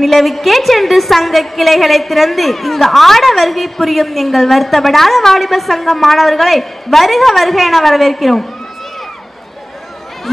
நிலவுக்கே சென்று சங்க கிளைகளை திறந்து இங்கு ஆட வருகை புரியும் எங்கள் வருத்தப்படாத வாலிப சங்க மாணவர்களை வருக வருக என வரவேற்கிறோம்.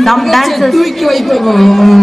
Some dancers. தூக்கி வைப்ப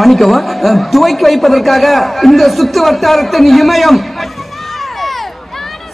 மன்னிக்கவும் துவக்கி வைப்பதற்காக இந்த சுத்து வட்டாரத்தின் இமயம்.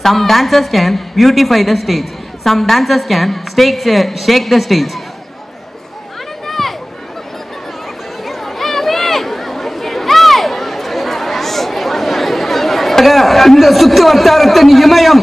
Some dancers can beautify the stage. Some dancers can stake, shake the stage. இந்த சுத்து வட்டாரத்தின் இமயம்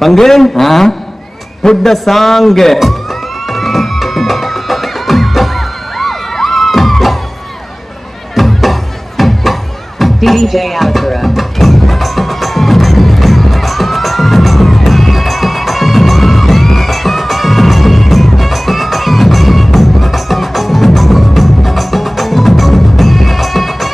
பங்கு? Put the song DJ Alcura.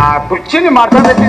ఆ కుర్చీని మార్చబెట్టి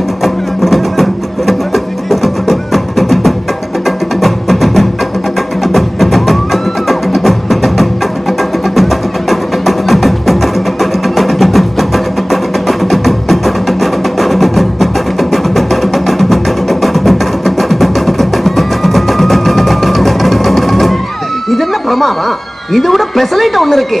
பிரமாதம்? இது விட பெசலைட் ஒண்ணு இருக்கு.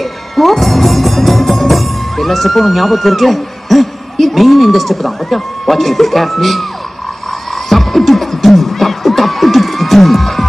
எல்லா ஸ்டெப்பும் ஞாபகத்துல இருக்கு? மெயின் இந்த ஸ்டெப் தான். ஓகே வாட்ச் இட் கேர்ஃபுல்லி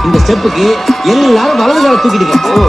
இந்த ஸ்டெப்புக்கு எல்லாரும் வலது கால தூக்கிடுங்க சப்பு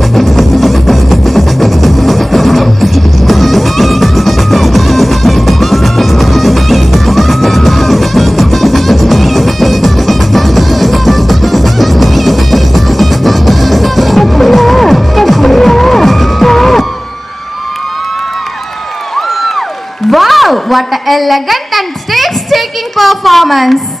Wow, what an elegant and stage-taking performance!